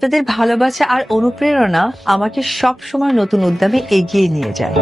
আপনাদের ভালোবাসা আর অনুপ্রেরণা আমাকে সব সময় নতুন উদ্যমে এগিয়ে নিয়ে যায়।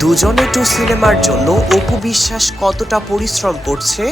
দুজনে টু সিনেমার জন্য অপু বিশ্বাস কতটা পরিশ্রম করছে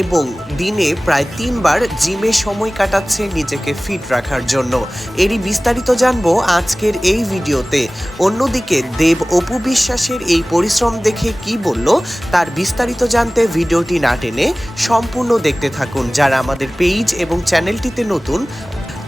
এবং দিনে প্রায় তিনবার জিমে সময় কাটাচ্ছে নিজেকে ফিট রাখার জন্য। এরই বিস্তারিত জানব আজকের এই ভিডিওতে। অন্যদিকে দেব অপু বিশ্বাসের এই পরিশ্রম দেখে কি বলল, তার বিস্তারিত জানতে ভিডিওটি না টেনে সম্পূর্ণ দেখতে থাকুন। যারা আমাদের পেজ এবং চ্যানেলটিতে নতুন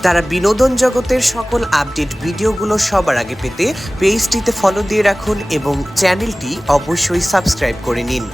তারা বিনোদন জগতের সকল আপডেট ভিডিওগুলো সবার আগে পেতে পেজটিতে ফলো দিয়ে রাখুন এবং চ্যানেলটি অবশ্যই সাবস্ক্রাইব করে নিন।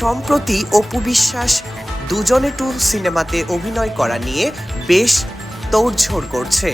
সম্প্রতি অপু বিশ্বাস দুজনে টু সিনেমাতে অভিনয় করা নিয়ে বেশ তোড়ঝোড় করছে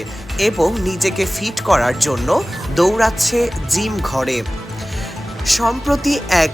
এবং নিজেকে ফিট করার জন্য দৌড়াচ্ছে জিম ঘরে। সম্প্রতি এক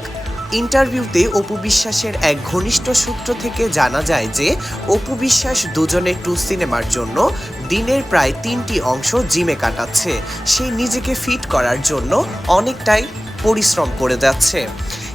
ইন্টারভিউতে অপু বিশ্বাসের এক ঘনিষ্ঠ সূত্র থেকে জানা যায় যে, অপু বিশ্বাস দুজনের টু সিনেমার জন্য দিনের প্রায় তিনটি অংশ জিমে কাটাচ্ছে। সে নিজেকে ফিট করার জন্য অনেকটাই পরিশ্রম করে যাচ্ছে।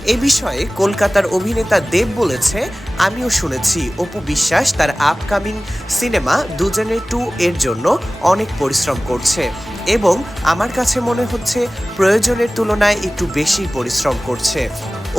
এ বিষয়ে কলকাতার অভিনেতা দেব বলেছে, আমিও শুনেছি অপু বিশ্বাস তার আপকামিং সিনেমা দুজনে টু এর জন্য অনেক পরিশ্রম করছে এবং আমার কাছে মনে হচ্ছে প্রয়োজনের তুলনায় একটু বেশি পরিশ্রম করছে।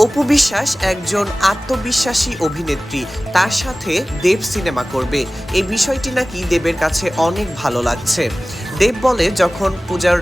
অপু বিশ্বাস একজন আত্মবিশ্বাসী অভিনেত্রী। তার সাথে দেব সিনেমা করবে। এই বিষয়টি নাকি দেবের কাছে অনেক ভালো লাগছে। দেব বলে, যখন পূজার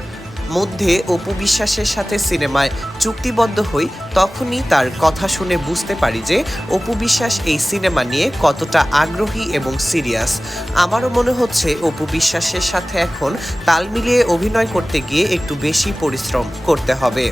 মধ্যে অপু বিশ্বাসের সাথে সিনেমায় চুক্তিবদ্ধ হই, তখনই তার কথা শুনে বুঝতে পারি যে অপু বিশ্বাস এই সিনেমা নিয়ে কতটা আগ্রহী এবং সিরিয়াস। আমারও মনে হচ্ছে অপু বিশ্বাসের সাথে এখন তাল মিলিয়ে অভিনয় করতে গিয়ে একটু বেশি পরিশ্রম করতে হবে।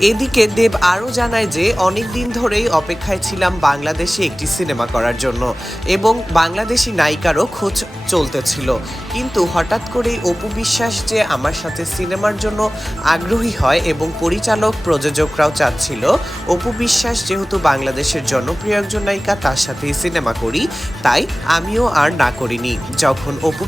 এদিকে দেব আরও জানায় যে, অনেক দিন ধরেই অপেক্ষায় ছিলাম বাংলাদেশে একটি সিনেমা করার জন্য এবং বাংলাদেশি নায়িকারও খোঁজ চলতেছিল। কিন্তু হঠাৎ করেই অপু বিশ্বাস যে আমার সাথে সিনেমার জন্য আগ্রহী হয় এবং পরিচালক, প্রযোজকরাও চাচ্ছিল, অপু বিশ্বাস যেহেতু বাংলাদেশের জনপ্রিয় একজন নায়িকা, তার সাথেই সিনেমা করি, তাই আমিও আর না করিনি। যখন অপু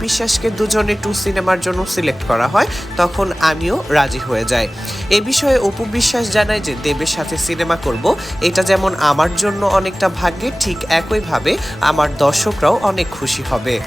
বিশ্বাসকে দুজনে টু সিনেমার জন্য সিলেক্ট করা হয়, তখন আমিও রাজি হয়ে যাই। এ বিষয়ে অপু বিশ্বাস জানায় যে দেবের সাথে সিনেমা করব। এটা যেমন আমার জন্য অনেকটা ভাগ্যে ঠিক একইভাবে আমার দর্শকরাও অনেক খুশি হবে।